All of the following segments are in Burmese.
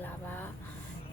္ဂလာပါ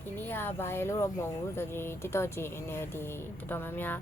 ဒီနေ့ကဘာလဲလို့တော့မဟုတ်ဘူးဆိုကြည် TikTok ကြည့်နေတယ်ဒီတော်တော်များများ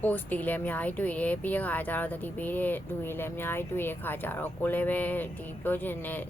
post တွေလည်းအများကြီးတွေ့တယ်ပြီးတဲ့ခါကျတော့တတိပေးတဲ့လူတွေလည်းအများကြီးတွေ့တဲ့ခါကျတော့ကိုလည်းပဲဒီပြောချင်တဲ့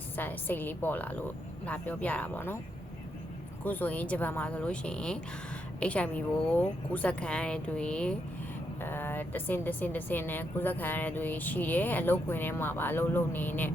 စိတ်လေးပေါ်လာလို့လာပြောပြတာပေါ့နော်အခုဆိုရင်ဂျပန်မှာဆိုလို့ရှိရင် HIV ကိုကူးစက်ခံရတဲ့တွေ အဲတစင်တစင်တစင်နဲ့ကူးစက်ခံရတဲ့တွေရှိတယ်အလုပ်ခွင်ထဲမှာပါအလုပ်လုပ်နေနဲ့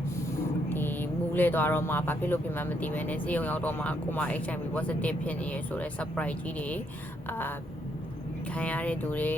ဒီမူလဲသွားတော့မှဘာဖြစ်လို့ဖြစ်မှမသိပဲနဲ့ဈေးရုံရောက်တော့မှကိုမ HIV positive ဖြစ်နေရဆိုတော့ surprise ကြီးတွေအာခံရတဲ့သူတွေ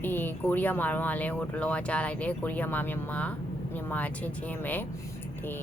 ပြီးရင်ကိုရီးယားမှာတော့လည်းဟိုတလောကကြားလိုက်တယ်ကိုရီးယားမှာမြန်မာမြန်မာချင်းချင်းပဲဒီ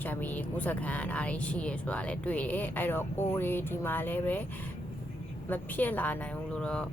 HIV ကူးစက်ခံရတာတွေရှိရဆိုတာလည်းတွေ့တယ်အဲ့တော့ကိုရီဒီမှာလည်းပဲမဖြစ်လာနိုင်ဘူးလို့တော့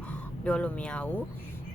ပြောလို့မရဘူး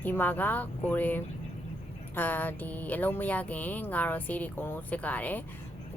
ဒီမှာကကိုရီအာဒီအလုံးမရခင်ငါတော့ဆေးတွေအကုန်လုံးစစ်ကြတယ်ဘယ်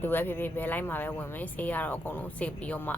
သူပဲဖြစ်ဖြစ်ဘယ်လိုက်မှာပဲဝင်မယ်ဆေးရတော့အကုန်လုံးစစ်ပြီးတော့မှ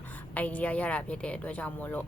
idea ရတာဖြစ်တဲ့အတွက်ကြောင့်မို့လို့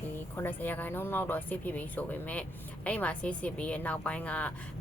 ဒီ80ရာခိုင်နှုန်းနောက်တော့စစ်ဖြစ်ပြီဆိုပေမဲ့အဲ့ဒီမှာဆေးစစ်ပြီးရဲ့နောက်ပိုင်းက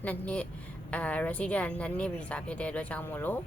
နှစ်နှစ်အဲ resident နှစ်နှစ် visa ဖြစ်တဲ့အတွက်ကြောင့်မို့လို့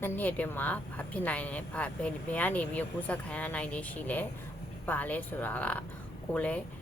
နှစ်နှစ်အတွင်းမှာဘာဖြစ်နိုင်လဲဘာဘယ်ဘယ်ကနေပြီးကူးစက်ခံရနိုင်နေရှိလဲပါလဲဆိုတာကကိုလည်းဟို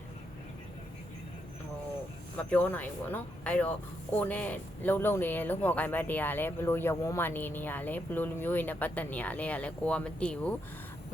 မပြောနိုင်ဘူးပေါ့နော်အဲ့တော့ကိုနဲ့လှုပ်လှုပ်နေတဲ့လှုပ်ဖော်ကိုင်ဘက်တွေကလည်းဘလို့ရဝန်းမှနေနေရလဲဘလို့လူမျိုးတွေနဲ့ပတ်သက်နေရလဲကလည်းကိုကမသိဘူး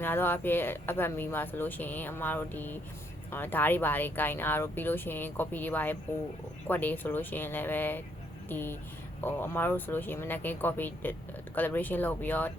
များတော့အဖြစ်အဖက်မီမှာဆိုလို့ရှိရင်အမားတို့ဒီအာဓာတ်တွေဘာတွေကင်တာတို့ပြီးလို့ရှိရင် copy တွေဘာတွေပို့ကွက်တွေဆိုလို့ရှိရင်လည်းပဲဒီဟိုအမားတို့ဆိုလို့ရှိရင်မနက်ကင်း coffee collaboration လုပ်ပြီးတော့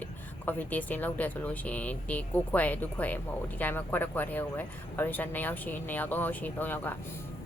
coffee tasting လုပ်တယ်ဆိုလို့ရှိရင်ဒီကိုခွဲသူခွဲမဟုတ်ဘူးဒီတိုင်းမှာခွက်တစ်ခွက်တည်းကိုပဲ operation 2ယောက်ရှိရင်2ယောက်3ယောက်ရှိရင်3ယောက်က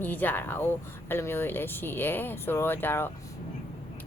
မြည်ကြတာဟိုအဲ့လိုမျိုးတွေလည်းရှိတယ်ဆိုတော့ကြတော့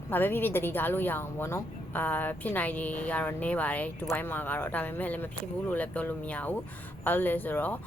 ဘာပဲဖြစ်ဖြစ်တတိထားလို့ရအောင်ပေါ့နော်အာဖြစ်နိုင်တွေကတော့နည်းပါတယ်ဒူဘိုင်းမှာကတော့ဒါပေမဲ့လည်းမဖြစ်ဘူးလို့လည်းပြောလို့မရဘူးဘာလို့လဲဆိုတော့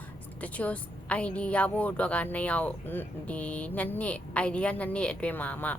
တချို့ ID ရဖို့အတွက်က2ယောက်ဒီ2နှစ် ID က2နှစ်အတွင်းမှာမှ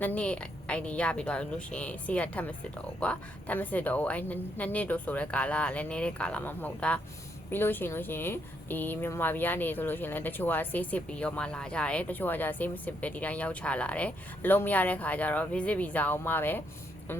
နှစ်နှစ် ID ရပြီးတော့လို့ရှိရင်စီးရထပ်မစစ်တော့ဘူးကွာထပ်မစစ်တော့ဘူးအဲနှစ်နှစ်တို့ဆိုတဲ့ကာလကလည်းနေတဲ့ကာလမှမဟုတ်တာ ပြီးလို့ရှိရင်လို့ရှိရင်ဒီမြန်မာပြည်ကနေဆိုလို့ရှိရင်လည်းတချို့ကဆေးစစ်ပြီးတော့မှလာကြတယ်တချို့ကじゃဆေးမစစ်ပဲဒီတိုင်းရောက်ချလာတယ်အလုံးမရတဲ့ခါကျတော့ visit visa အောင်မှပဲ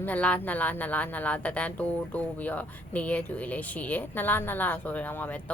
နှစ်လနှစ်လနှစ်လနှစ်လတက်တန်းတိုးတိုးပြီးတော့နေရသူတွေလည်းရှိတယ်နှစ်လနှစ်လဆိုတော့မှပဲ၃က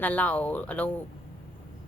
နှစ်လကိုအလုံး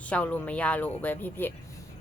ရှောက်လို့မရလို့ပဲဖြစ်ဖြစ်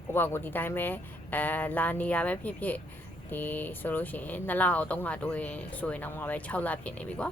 ကိုဘကိုဒီတိုင်းပဲအဲလာနေရပဲဖြစ်ဖြစ်ဒီဆိုလို့ရှိရင်နှစ်လကို၃လတိုးရင်ဆိုရင်တော့မှပဲ6လဖြစ်နေပြီကွာ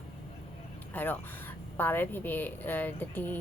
အဲ့တော့ ဘာပဲဖြစ်ဖြစ်အဲတတိ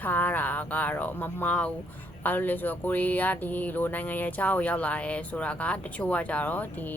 ထားတာကတော့မမှားဘူးဘာလို့လဲဆိုတော့ကိုရီးယားဒီလိုနိုင်ငံရဲ့ချားကိုရောက်လာရဲဆိုတာကတချို့ကကြတော့ဒီ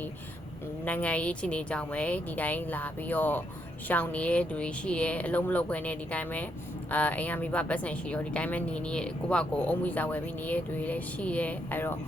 နိုင်ငံရေးချင်းနေကြောင်ပဲဒီတိုင်းလာပြီးတော့ရှောင်နေတဲ့သူတွေရှိတယ်အလုံးမလုံးခွဲနဲ့ဒီတိုင်းပဲအာအိမ်ကမိဘပတ်စံရှိတော့ဒီတိုင်းပဲနေနေကိုဘကိုအုံမီစာဝယ်ပြီးနေတဲ့သူတွေလည်းရှိတယ်အဲ့တော့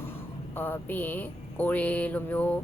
အာပြီးရင်ကိုရီလိုမျိုး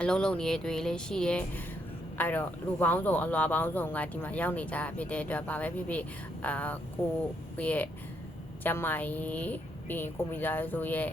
အလုံးလုံးနေတဲ့သူတွေလည်းရှိတယ် အဲ့တော့လူပေါင်းစုံအလွာပေါင်းစုံကဒီမှာရောက်နေကြတာဖြစ်တဲ့အတွက်ဘာပဲဖြစ်ဖြစ်အာကိုရဲ့ကျမကြီးပြီးရင်ကိုမီဇာဆိုရဲ့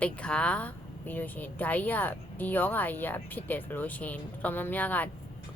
တိတ်ခါပြီးလို့ရှိရင်ဓာကြီးကဒီယောဂါကြီးကဖြစ်တယ်ဆိုလို့ရှိရင်တော်များများက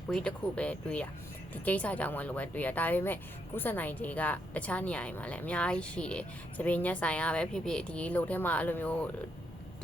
ဝေးတစ်ခုပဲတွေးတာဒီကိစ္စကြောင့်ဝင်လို့ပဲတွေ့ရဒါပေမဲ့ကုသနိုင်ခြေကတခြားနေရာတွေမှာလည်းအများကြီးရှိတယ်။သပင်ညက်ဆိုင်ရပဲဖြစ်ဖြစ်ဒီလုံထဲမှာအဲ့လိုမျိုး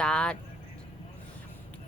ဒါ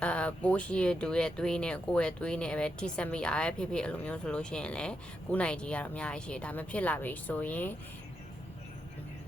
အာပိုးရှိရတူရဲ့သွေးနဲ့ကိုယ့်ရဲ့သွေးနဲ့ပဲထိစက်မိအားဖြစ်ဖြစ်အဲ့လိုမျိုးဆိုလို့ရှိရင်လည်းကုနိုင်ကြီးကတော့အများကြီးရှိတယ်ဒါမှဖြစ်လာပြီဆိုရင်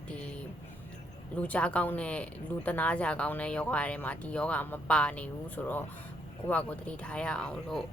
ဒီလူကြားကောင်းတဲ့လူတနာကြကောင်းတဲ့ယောဂထဲမှာဒီယောဂမပါနေဘူးဆိုတော့ကိုယ့်ဘာကိုတတိထားရအောင်လို့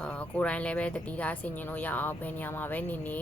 အာကိုယ်တိုင်လည်းပဲတတိထားဆင်ញင်လို့ရအောင်ဘယ်နေရာမှာပဲနေနေ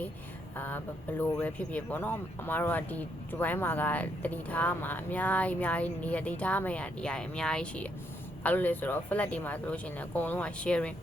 အာဘလို့ပဲဖြစ်ဖြစ်ပေါ့နော်အမားတို့ကဒီဒီဘိုင်းမှာကတတိထားမှာအများကြီးအများကြီးနေရတတိထားမယ့်နေရာတွေအများကြီးရှိတယ် ဘာလို့လဲဆိုတော့ flat တွေမှာဆိုလို့ရှိရင်လည်းအကုန်လုံးက sharing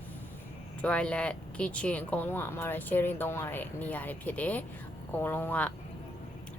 toilet kitchen အကုန်လုံးကအမားတို့ sharing သုံးရတဲ့နေရာတွေဖြစ်တယ်အကုန်လုံးက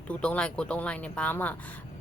သူသုံးလိုက်ကိုသုံးလိုက်နဲ့ဘာမှ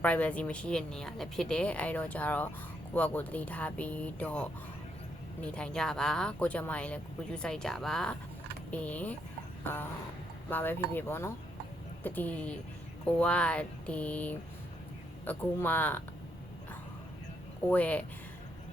privacy မရှိတဲ့နေရာလည်းဖြစ်တယ်အဲ့တော့ကြတော့ကိုယ့်ဘက်ကိုတတိထားပြီးတော့နေထိုင်ကြပါကိုကျမကြီးလည်းကိုယူဆိုင်ကြပါပြီးရင်အာဘာပဲဖြစ်ဖြစ်ပေါ့နော်တတိကိုကဒီအခုမှကိုယ့်ရဲ့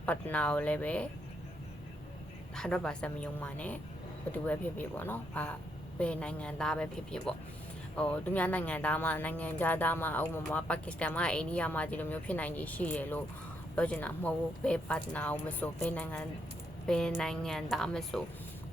partner ကိုလည်းပဲ100%မယုံပါနဲ့ဘယ်သူပဲဖြစ်ဖြစ်ပေါ့နော်ဘာဘယ်နိုင်ငံသားပဲဖြစ်ဖြစ်ပေါ့ဟိုသူများနိုင်ငံသားမှနိုင်ငံခြားသားမှအုံမမပါကစ္စတန်မှအိန္ဒိယမှဒီလိုမျိုးဖြစ်နိုင်ကြီးရှိတယ်လို့ပြောချင်တာမဟုတ်ဘူးဘယ် partner ကိုမဆိုဘယ်နိုင်ငံဘယ်နိုင်ငံသားမဆို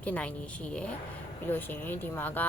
ဖြစ်နိုင်ကြီးရှိတယ်ပြီးလို့ရှိရင်ဒီမှာက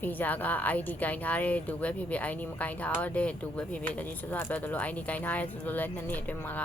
ဗီဇာက ID ကင်ထားတဲ့သူပဲဖြစ်ဖြစ် ID မကင်ထားတဲ့သူပဲဖြစ်ဖြစ်တကြီးစောစောပြောသလို ID ကင်ထားတဲ့သူဆိုလည်းနှစ်နှစ်အတွင်းမှာက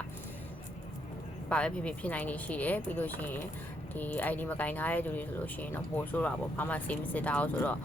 ပါပဲဖြစ်ဖြစ်ဖြစ်နိုင်နေရှိတယ်ပြီးလို့ရှိရင်ဒီ ID မကင်ထားတဲ့သူတွေဆိုလို့ရှိရင်တော့ပို့ဆိုးတာပေါ့ဘာမှစေးမစစ်တာဘူးဆိုတော့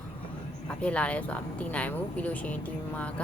ဘာဖြစ်လာလဲဆိုတာမသိနိုင်ဘူးပြီးလို့ရှိရင်ဒီမှာက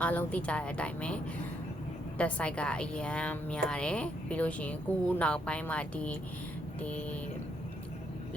အားလုံးသိကြတဲ့အတိုင်းပဲတက်ဆိုင်ကအရန်များတယ်ပြီးလို့ရှိရင်ကူနောက်ပိုင်းမှာဒီဒီ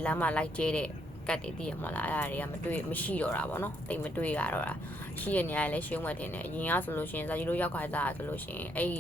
လမ်းမှာလိုက်ကျဲတဲ့ကတ်တွေတည်ရမလားအဲ့ဒါတွေကမတွေ့မရှိတော့တာဗောနော်တိတ်မတွေ့ရတော့တာရှိရနေရလဲရှုံးမှတင်တယ်အရင်ကဆိုလို့ရှိရင်ဇာကြီးတို့ရောက်ခါစားဆိုလို့ရှိရင်အဲ့ဒီ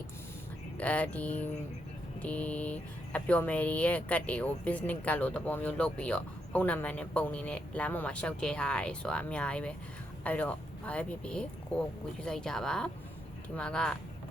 အဲဒီဒီအပျော်မယ်တွေရဲ့ကတ်တွေကို business ကတ်လို့သဘောမျိုးလုပ်ပြီးတော့ဖုန်းနံပါတ်နဲ့ပုံနေနဲ့လမ်းပေါ်မှာရှောက်ကျဲထားရတယ်ဆိုတာအများကြီးပဲအဲ့တော့ဘာပဲဖြစ်ဖြစ်ကိုယ်ကိုယ်ယူဆိုင်ကြပါဒီမှာက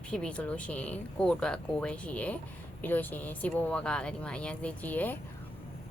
ဖြစ်ပြီဆိုလို့ရှိရင်ကိုယ့်အတွက်ကိုယ်ပဲရှိရယ်ပြီးလို့ရှိရင်စီဘောဝါကလည်းဒီမှာအရင်စိတ်ကြည့်ရယ်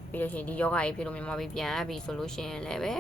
ပြီးလို့ရှိရင်ဒီယောဂကြီးဖြစ်လို့မြန်မာပြည်ပြန်ရပြီဆိုလို့ရှိရင်လည်းပဲ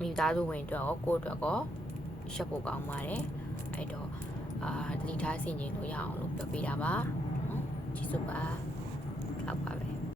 မိသားစုဝင်အတွက်ရောကိုယ့်အတွက်ရောရှက်ဖို့ကောင်းပါတယ်အဲ့တော့ အာတတိထားဆင်ခြင်လို့ရအောင်လို့ပြောပြတာပါနော်ကျေးဇူးပါလောက်ပါပဲ